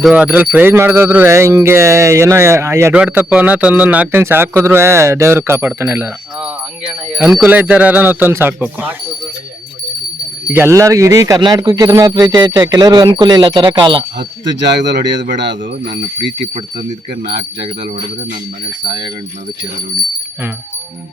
ಅದು ಅದ್ರಲ್ಲಿ ಪ್ರೈಸ್ ಮಾಡಿದ್ರು ಹಿಂಗೆ ಏನೋ ಎಡ್ವಾಡ್ತಪ್ಪವನ್ನ ತಂದು ನಾಲ್ಕು ದಿನ ಸಾಕಿದ್ರು ದೇವ್ರಿಗೆ ಕಾಪಾಡ್ತಾನೆ ಎಲ್ಲಾರು. ಹಾ ಹಂಗೆ ಅಣ್ಣ ಅನುಕೂಲ ಇದ್ದಾರ ನಾವು ತಂದು ಸಾಕ್ಬೇಕು. ಈಗ ಎಲ್ಲರಿಗೂ ಇಡೀ ಕರ್ನಾಟಕಕ್ಕೆ ಇದ್ರ ಮೇಲೆ ಪ್ರೀತಿ ಐತೆ ಕೆಲವ್ರಿಗೆ ಅನುಕೂಲ ಇಲ್ಲ ತರ ಕಾಲ ಹತ್ತು ಜಾಗದಲ್ಲಿ ಹೊಡೆಯೋದು ಬೇಡ ಅದು. ನನ್ನ ಪ್ರೀತಿ ಪಟ್ಟು ತಂದಿದ್ಕೆ ನಾಲ್ಕು ಜಾಗದಲ್ಲಿ ಹೊಡೆದ್ರೆ ನನ್ನ ಮನೇಲಿ ಸಹಾಯ ಗಂಟು ಚಿರರೋಣಿ ಹ್ಮ್ ಹ್ಮ್.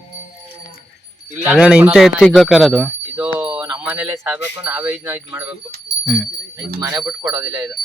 ಇಲ್ಲ ಅದೇಣ ಇಂಥ ಎತ್ತಿಗ್ಬೇಕಾರೆ ಅದು ಇದು ನಮ್ಮ ಮನೇಲೆ ಸಾಯ್ಬೇಕು ನಾವೇ ಇದನ್ನ ಇದ್ ಮಾಡ್ಬೇಕು. ಹ್ಞೂ ಇದು ಮನೆ ಬಿಟ್ಟು ಕೊಡೋದಿಲ್ಲ ಇದು.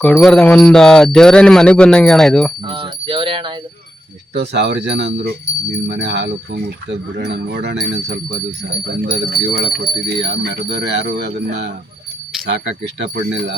ಕೊಡ್ಬಾರ್ದ ಒಂದ್ ದೇವ್ರ ನಿಮ್ ಮನೆಗ್ ಬಂದಂಗೆ ಅಣ್ಣ ಇದು. ಹಾ, ದೇವ್ರೇ ಅಣ್ಣ ಇದು. ಎಷ್ಟೋ ಸಾವಿರ ಜನ ಅಂದ್ರು ನಿನ್ ಮನೆ ಹಾಲು ಉಪ್ಪಂಗ್ ಉಪ್ತದ ಬಿಡೋಣ ನೋಡೋಣ ಇನ್ನೊಂದ್ ಸ್ವಲ್ಪ ಅದು ಬಂದು ತಂದು ಅದಕ್ಕೆ ಜೀವಾಳ ಕೊಟ್ಟಿದೀಯ ಮೆರೆದವ್ರು ಯಾರು ಅದನ್ನ ಸಾಕಕ್ ಇಷ್ಟಪಡ್ಲಿಲ್ಲ.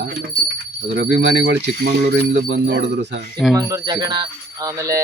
ಅದ್ರ ಅಭಿಮಾನಿಗಳು ಚಿಕ್ಕಮಂಗ್ಳೂರಿಂದಲೂ ಬಂದು ನೋಡಿದ್ರು ಸರ್. ಚಿಕ್ಕಮಂಗ್ಳೂರ್ ಜಗಣ ಆಮೇಲೆ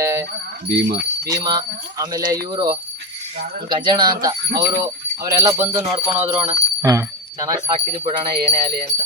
ಭೀಮಾ. ಭೀಮಾ ಆಮೇಲೆ ಇವರು ಗಜಣ ಅಂತ. ಅವರು ಅವರೆಲ್ಲ ಬಂದು ನೋಡ್ಕೊಂಡು ಹೋದ್ರು ಅಣ್ಣ. ಹಾ. ಚೆನ್ನಾಗಿ ಸಾಕಿದ್ವಿ ಬಿಡೋಣ ಏನೇ ಆಗಲಿ ಅಂತ.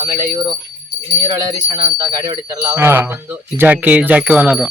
ಆಮೇಲೆ ಇವರು ನೀರೊಳೆ ಹರೀಶಣ್ಣ ಅಂತ ಗಾಡಿ ಹೊಡಿತಾರಲ್ಲ ಅವರೆಲ್ಲ ಬಂದು ಜಾಕಿ ಜಾಕಿ ಓನರು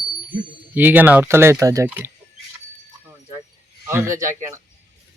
ಈಗೇನ ಅವ್ರ ತಲೆ ಐತಾ ಜಾಕಿ? ಹ್ಮ್, ಜಾಕಿ. ಅವ್ರದ್ದೇ ಜಾಕಿ ಅಣ್ಣ.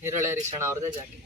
ನೀರಳೆ ಹರೀಶಣ್ಣ ಅವ್ರದ್ದೇ ಜಾಕಿ.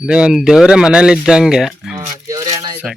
ಅದೇ ಒಂದು ದೇವ್ರೇ ಮನೇಲಿ ಇದ್ದಂಗೆ. ಹಾ, ದೇವ್ರೇ ಅಣ್ಣ ಇದು.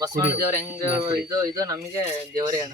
ಬಸವಣ್ಣ ದೇವ್ರ ಹೆಂಗ ಇದು ಇದು ನಮಗೆ ದೇವ್ರೇ ಅಣ್ಣ.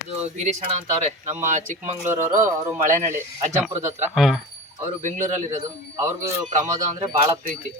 ಇದು ಗಿರೀಶ್ ಅಣ್ಣ ಅಂತ ಅವ್ರೆ ನಮ್ಮ ಚಿಕ್ಕಮಂಗ್ಳೂರವರು ಅವರು ಮಳೆನಳ್ಳಿ ಅಜ್ಜಂಪುರದ ಹತ್ರ. ಅವರು ಬೆಂಗಳೂರಲ್ಲಿ ಇರೋದು ಅವ್ರಿಗೂ ಪ್ರಮೋದ ಅಂದ್ರೆ ಬಹಳ ಪ್ರೀತಿ.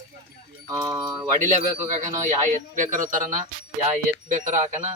ಹೊಡಿಲೇಬೇಕು ಕಾಕನ ಯಾ ಎತ್ ಬೇಕಾರೋ ತರನ, ಯಾ ಎತ್ ಬೇಕಾರೋ ಹಾಕನ,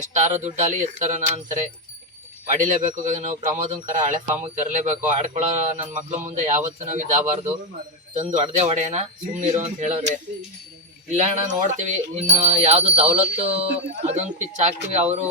ಎಷ್ಟಾರು ಅಲ್ಲಿ ಎತ್ತರನ ಅಂತಾರೆ. ಹೊಡಿಲೇಬೇಕು ನಾವು ಪ್ರಮೋದಂಕರ ಹಳೆ ಫಾರ್ಮಿಗೆ ತರಲೇಬೇಕು, ಆಡ್ಕೊಳ್ಳೋ ನನ್ನ ಮಕ್ಳ ಮುಂದೆ ಯಾವತ್ತೂ ನಾವು ಇದಾಗಬಾರ್ದು. ತಂದು ಹೊಡೆದೇ ಹೊಡೆಯೋಣ ಸುಮ್ಮನಿರು ಅಂತ ಹೇಳೋರೆ. ಇಲ್ಲ ಅಣ್ಣ, ನೋಡ್ತೀವಿ, ಇನ್ನು ಯಾವುದು ದೌಲತ್ತು, ಅದೊಂದು ಪಿಚ್ ಹಾಕ್ತೀವಿ ಅವರು.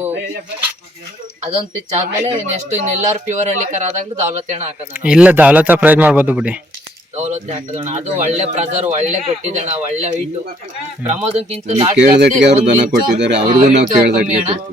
ಅದೊಂದು ಪಿಚ್ ಆದ್ಮೇಲೆ ನೆಕ್ಸ್ಟ್ ಇನ್ನೆಲ್ಲಾರು ಪ್ಯೂರ್ ಹಳ್ಳಿ ಆದಾಗ ದೌಲತ್ ಏನ ಹಾಕೋದಣ್ಣ ಇಲ್ಲ ದಾವಲತ್ತ ಪ್ರೈಸ್ ಮಾಡ್ಬೋದು ಬಿಡಿ. ದೌಲತ್ ಹಾಕೋದಣ್ಣ ಅದು ಒಳ್ಳೆ ಪ್ರಜರ್ ಒಳ್ಳೆ ಕೊಟ್ಟಿದ್ದಣ್ಣ ಒಳ್ಳೆ ಐಟು ಪ್ರಮೋದಕ್ಕಿಂತ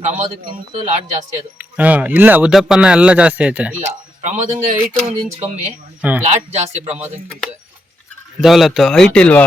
ಪ್ರಮೋದಕ್ಕಿಂತ ಲಾಟ್ ಜಾಸ್ತಿ ಅದು ಹಾ ಇಲ್ಲ ಉದ್ದಪ್ಪನ ಎಲ್ಲ ಜಾಸ್ತಿ ಐತೆ ಇಲ್ಲ ಪ್ರಮೋದಂಗ ಹೈಟ್ ಒಂದ್ ಇಂಚ್ ಕಮ್ಮಿ. ಲಾಟ್ ಜಾಸ್ತಿ ಪ್ರಮೋದಕ್ಕಿಂತ. ದೌಲತ್ತು ಐಟ್ ಇಲ್ವಾ?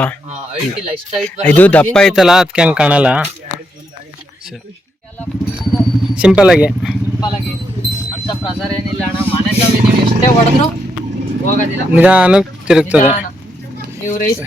ಹೈಟ್ ಇಲ್ಲ ಇಷ್ಟ ಇದು ದಪ್ಪ ಐತಲ್ಲ ಅದಕ್ಕೆ ಹಂಗೆ ಕಾಣಲ್ಲ? ಸಿಂಪಲ್ ಆಗಿ. ಸಿಂಪಲ್ ಆಗಿ. ಅಂತ ಪ್ರಜರ್ ಏನಿಲ್ಲ ಅಣ್ಣ. ಮನೆ ಎಷ್ಟೇ ಹೊಡೆದ್ರು ನಿಧಾನಕ್ಕೆ ತಿರುಗ್ತದೆ. ನೀವು ರೈಸ್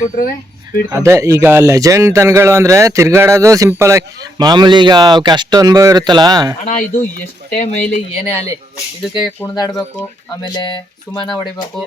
ಅದೇ ಈಗ ಲೆಜೆಂಡ್ ತನಗಳು ಅಂದ್ರೆ ತಿರ್ಗಾಡೋದು ಸಿಂಪಲ್ ಆಗಿ ಮಾಮೂಲಿ ಈಗ ಅವಕ್ಕೆ ಅಷ್ಟು ಅನುಭವ ಇರುತ್ತಲ್ಲ? ಅಣ್ಣ ಇದು ಎಷ್ಟೇ ಮೈಲಿ ಏನೇ ಆಲಿ ಇದಕ್ಕೆ ಕುಣಿದಾಡ್ಬೇಕು ಆಮೇಲೆ ಸುಮಾನ ಹೊಡಿಬೇಕು.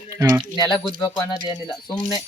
ನೆಲ ಗುದ್ಬೇಕು ಅನ್ನೋದು ಏನಿಲ್ಲ. ಸುಮ್ನೆ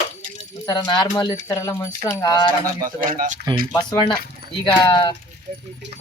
ಒಂಥರ ನಾರ್ಮಲ್ ಇರ್ತಾರಲ್ಲ ಮನುಷ್ಯರು ಹಂಗ ಆರಾಮಾಗಿ ಇರ್ತದೆ ಬಸವಣ್ಣ ಈಗ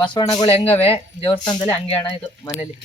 ಬಸವಣ್ಣಗಳು ಹೆಂಗವೆ? ದೇವಸ್ಥಾನದಲ್ಲಿ ಹಂಗೆ ಅಣ್ಣ ಇದು ಮನೇಲಿ.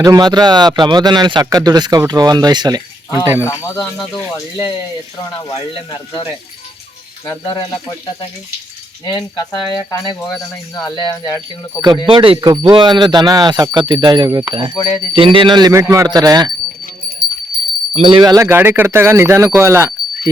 ಅದು ಮಾತ್ರ ಪ್ರಮೋದನಲ್ಲಿ ಸಖತ್ ದುಡಿಸ್ಕೊಬಿಟ್ರು ಒಂದ್ ವಯಸ್ಸಲ್ಲಿ. ಪ್ರಮೋದ ಅನ್ನೋದು ಒಳ್ಳೆ ಹೆಸರು ಅಣ್ಣ ಒಳ್ಳೆ ಮೆರ್ದವ್ರೆ. ಮೆರ್ದವ್ರೆಲ್ಲ ಕೊಟ್ಟತಾಗಿ ಏನ್ ಕಸಾಯ ಕಾನೆಗೆ ಹೋಗೋದಣ್ಣ ಇನ್ನು ಅಲ್ಲೇ ಒಂದ್ ಎರಡ್ ತಿಂಗಳು ಕಬ್ಬಡಿ ಕಬ್ಬು ಅಂದ್ರೆ ದನ ಸಖತ್ ಇದ್ದಾಗುತ್ತೆ ತಿಂಡಿನ ಲಿಮಿಟ್ ಮಾಡ್ತಾರೆ. ಆಮೇಲೆ ಇವೆಲ್ಲ ಗಾಡಿ ಕಟ್ಟಾಗ ನಿಧಾನಕ್ಕೆ ಹೋಗಲ್ಲ.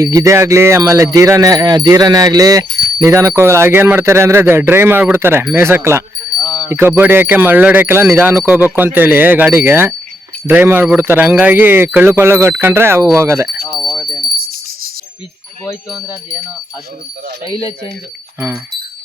ಈಗ ಇದೇ ಆಗ್ಲಿ ಆಮೇಲೆ ದೀರನೆ ದೀರನೆ ಆಗ್ಲಿ ನಿಧಾನಕ್ಕೆ ಹೋಗಲ್ಲ. ಆಗೇನ್ ಮಾಡ್ತಾರೆ ಅಂದ್ರೆ ಡ್ರೈ ಮಾಡ್ಬಿಡ್ತಾರೆ ಮೇಸಕ್ಲ ಈ ಕಬ್ಬಡಿ ಯಾಕೆ ಮಳ್ಳೊಡಿಯಕ್ಕೆಲ್ಲ ನಿಧಾನಕ್ಕೆ ಹೋಗ್ಬೇಕು ಅಂತೇಳಿ ಗಾಡಿಗೆ. ಡ್ರೈ ಮಾಡ್ಬಿಡ್ತಾರೆ. ಹಂಗಾಗಿ ಕಳ್ಳು ಪಳ್ಳು ಕಟ್ಕೊಂಡ್ರೆ ಅವು ಹೋಗದೆ. ಹಾ ಪಿಚ್ ಹೋಯ್ತು ಅಂದ್ರೆ ಅದೇನೋ ಅದ್ರ ಸ್ಟೈಲೇ ಚೇಂಜ್ ಹ್ಮ್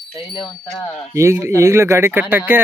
ಸ್ಟೈಲೇ ಒಂಥರ ಈಗ ಈಗಲೂ ಗಾಡಿ ಕಟ್ಟಕ್ಕೆ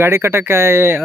ಗಾಡಿ ಕಟ್ಟಕ್ಕೆ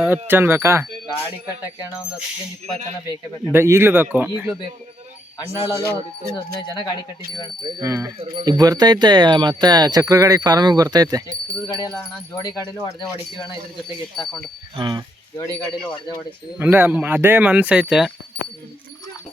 ಹತ್ತು ಜನ ಬೇಕಾ? ಗಾಡಿ ಕಟ್ಟಕ್ಕೆ ಅಣ್ಣ ಒಂದ್ ಹತ್ತರಿಂದ ಇಪ್ಪತ್ತು ಜನ ಬೇಕೇ ಬೇಕು ಬೆ- ಈಗ್ಲೂ ಬೇಕು? ಈಗ್ಲೂ ಬೇಕು. ಅಣ್ಣಳಲ್ಲೂ ಹತ್ತರಿಂದ ಹದಿನೈದು ಜನ ಗಾಡಿ ಕಟ್ಟಿದೀವಿ ಅಣ್ಣ. ಹ್ಮ್. ಈಗ ಬರ್ತೈತೆ ಮತ್ತೆ ಚಕ್ರ ಗಾಡಿ ಫಾರ್ಮಿಗೆ ಬರ್ತೈತೆ. ಚಕ್ರದ ಗಾಡಿ ಅಣ್ಣ ಜೋಡಿ ಗಾಡಿಲೂ ಹೊಡೆದೇ ಹೊಡಿತೀವಿ ಅಣ್ಣ ಇದ್ರ ಜೊತೆಗೆ ಎತ್ತಾಕೊಂಡು ಹ್ಮ್. ಜೋಡಿ ಗಾಡಿಲೂ ಹೊಡೆದೇ ಹೊಡಿತೀವಿ. ಅಂದ್ರೆ ಅದೇ ಮನ್ಸೈತೆ.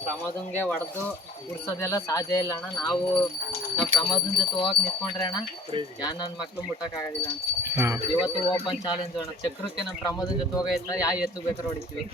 ಪ್ರಮೋದಂಗೆ ಹೊಡೆದು ಉಡ್ಸೋದೆಲ್ಲ ಸಾಧ್ಯ ಇಲ್ಲ ಅಣ್ಣ. ನಾವು ನಮ್ಮ ಪ್ರಮೋದನ್ ಜೊತೆ ಹೋಗಕ್ ನಿಂತ್ಕೊಂಡ್ರೆ ಅಣ್ಣ ಯಾ ನನ್ನ ಮಕ್ಳು ಮುಟ್ಟಕ್ ಆಗೋದಿಲ್ಲ ಅಣ್ಣ ಇವತ್ತು ಓಪನ್ ಚಾಲೆಂಜ್ ಅಣ್ಣ. ಚಕ್ರಕ್ಕೆ ನಮ್ಮ ಪ್ರಮೋದನ್ ಜೊತೆ ಹೋಗೈತ ಯಾವ ಎತ್ತು ಬೇಕಾದ್ರೆ ಹೊಡಿತೀವಿ.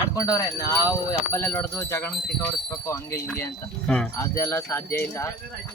ಆಡ್ಕೊಂಡವ್ರೆ ನಾವು ಅಪ್ಪಲೆಲ್ಲ ಹೊಡೆದು ಜಗಳ ತಿಕ್ಕವರಿಸ್ಬೇಕು ಹಂಗೆ ಹಿಂಗೆ ಅಂತ. ಅದೆಲ್ಲ ಸಾಧ್ಯ ಇಲ್ಲ.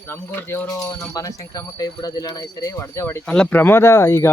ನಮಗೂ ದೇವರು ನಮ್ಮ ಬನಶಂಕ್ರಮ ಕೈ ಬಿಡೋದಿಲ್ಲ ಅಣ್ಣ ಈ ಸರಿ ಹೊಡೆದೇ ಹೊಡಿ ಅಲ್ಲ ಪ್ರಮೋದ ಈಗ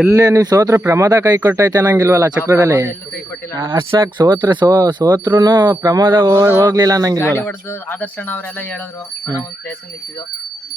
ಎಲ್ಲೇ ನೀವು ಸೋತ್ರ ಪ್ರಮೋದ ಕೈ ಕೊಟ್ಟೈತೆ ಅನ್ನಂಗಿಲ್ವಲ್ಲ ಚಕ್ರದಲ್ಲಿ? ಎಲ್ಲೂ ಕೈ ಕೊಟ್ಟಿಲ್ಲ ಅಷ್ಟಾಗಿ ಸೋತ್ರೆ ಸೋ ಸೋತ್ರುನು ಪ್ರಮೋದ ಹೋ- ಹೋಗ್ಲಿಲ್ಲ ಅನ್ನಂಗಿಲ್ವಲ್ಲ? ಹೊಡೆದು ಆದರ್ಶನ ಅವರೆಲ್ಲ ಹೇಳಿದ್ರು ಅಣ್ಣ ಒಂದ್ ಪ್ಲೇಸ್ ನಿಂತಿದ್ದು.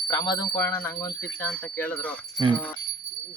ಪ್ರಮಾದಂ ಕೊಡೋಣ ನಂಗೊಂದ್ ಪಿಚ್ಚ ಅಂತ ಕೇಳಿದ್ರು.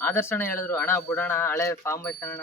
ಆದರ್ಶನ ಹೇಳಿದ್ರು ಅಣ್ಣ ಬಿಡೋಣ ಹಳೆ ಫಾರ್ಮ್ ಬೇಕಣ್ಣ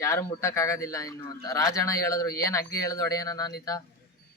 ಯಾರು ಮುಟ್ಟಕ್ ಆಗೋದಿಲ್ಲ ಇನ್ನು ಅಂತ. ರಾಜಣ್ಣ ಹೇಳಿದ್ರು ಏನ್ ಅಗ್ಗಿ ಹೇಳಿದ್ರು ಒಡೆಯಣ್ಣ ನಾನಿತ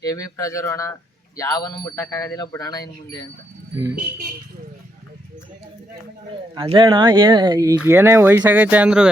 ಬಿ ಪ್ರೆಜರ್ ಅಣ್ಣ. ಯಾವನು ಮುಟ್ಟಕ್ಕಾಗೋದಿಲ್ಲ ಬಿಡೋಣ ಇನ್ ಮುಂದೆ ಅಂತ. ಅದೇ ಅಣ್ಣ ಏ ಈಗ ಏನೇ ವಯಸ್ಸಾಗೈತೆ ಅಂದ್ರು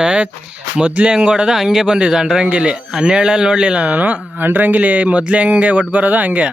ಮೊದ್ಲು ಹೆಂಗೆ ಹೊಡೋದ ಹಂಗೆ ಬಂದಿದ್ದು ಅಂಡ್ರಂಗಿಲಿ ಹನ್ನೆರಡಲ್ಲಿ ನೋಡಲಿಲ್ಲ ನಾನು. ಅಂಡ್ರಂಗಿಲಿ ಮೊದ್ಲು ಹೆಂಗೆ ಒಟ್ಟು ಬರೋದೋ ಹಂಗೆ.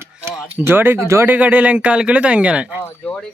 ಜೋಡಿ ಜೋಡಿ ಗಾಡಿಲಿ ಹೆಂಗೆ ಕಾಲು ಕೀಳಿದ ಹಂಗೇನೆ. ಜೋಡಿ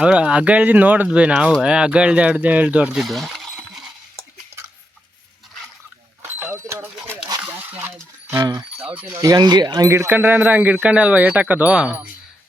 ಅವ್ರು ಹಗ್ಗ ಎಳ್ದಿದ್ದು ನೋಡಿದ್ವಿ ನಾವು ಹಗ್ಗ ಎಳ್ದು ಎಳ್ದು ಎಳ್ದು ಈಗ ಹಂಗೆ ಹಂಗೆ ಇಟ್ಕೊಂಡ್ರೆ ಅಂದ್ರೆ ಹಂಗೆ ಇಟ್ಕೊಂಡೆ ಅಲ್ವಾ ಏಟ್ ಹಾಕೋದು?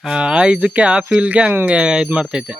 ಆ ಇದಕ್ಕೆ ಆ ಫೀಲ್ಗೆ ಹಂಗೆ ಇದು ಮಾಡ್ತೈತೆ.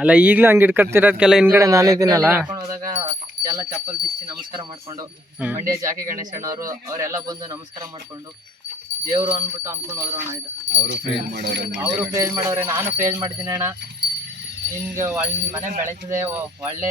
ಅಲ್ಲ ಈಗಲೂ ಹಂಗೆ ಇಟ್ಕೊತಿರೋದಕ್ಕೆಲ್ಲ ಹಿಂದ್ಗಡೆ ನಾನು ಇದೀನಲ್ಲ? ಎಲ್ಲ ಚಪ್ಪಲ್ ಬಿಚ್ಚಿ ನಮಸ್ಕಾರ ಮಾಡ್ಕೊಂಡು ಮಂಡ್ಯ ಜಾಕಿ ಗಣೇಶಣ್ಣವರು ಅವರೆಲ್ಲ ಬಂದು ನಮಸ್ಕಾರ ಮಾಡ್ಕೊಂಡು ದೇವ್ರು ಅಂದ್ಬಿಟ್ಟು ಅನ್ಕೊಂಡು ಹೋದ್ರು ಅಣ್ಣ ಇದು. ಅವರು ಮಾಡೋರು ಪ್ರೇಜ್ ಮಾಡವ್ರೆ ನಾನು ಪ್ರೇಜ್ ಮಾಡಿದ್ದೀನಿ ಅಣ್ಣ. ನಿನ್ಗೆ ಒಳ್ಳೆ ಮನೆ ಬೆಳೀತಿದೆ ಒಳ್ಳೆ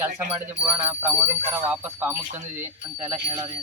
ಕೆಲಸ ಮಾಡಿದ್ವಿ ಬಿಡೋಣ, ಪ್ರಮೋದನ್ ಕರ ವಾಪಸ್ ಫಾರ್ಮಿಗೆ ತಂದಿದ್ವಿ ಅಂತೆಲ್ಲ ಹೇಳೋರಿ.